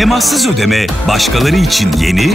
Temassız ödeme başkaları için yeni,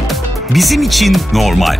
bizim için normal.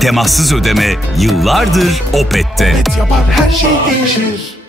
Temassız ödeme yıllardır Opet'te. Et yapar her şey değişir.